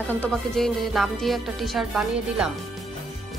এখন তোমাকে যে নাম দিয়ে একটা টি শার্ট বানিয়ে দিলাম,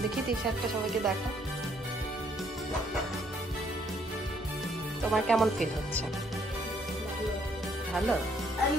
দেখি টি শার্টটা সবাইকে দেখা। তোমার কেমন ফিল হচ্ছে? ভালো? আমি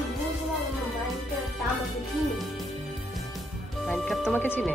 মাইনক্রাফট তোমাকে চিনে?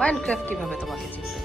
মাইনক্রাফট কীভাবে তোমাকে চিনে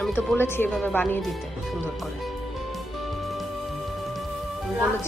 আমি তো বলেছি এভাবে বানিয়ে দিতে, সুন্দর করে। বন্ধু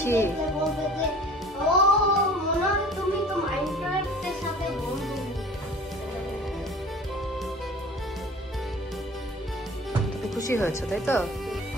তুমি খুশি হয়েছো, তাই তো?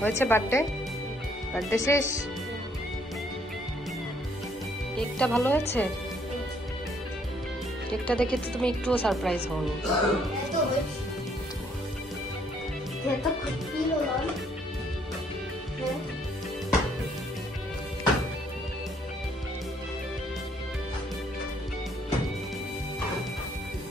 হয়েছে বার্থডে বার্থডে শেষ? কেকটা ভালো হয়েছে? কেকটা দেখে তো তুমি একটুও সারপ্রাইজ হওনি।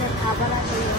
I'm going to take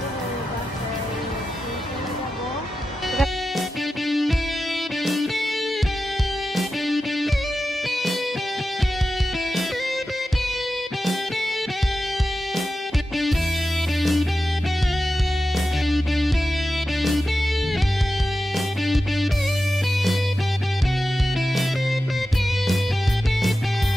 my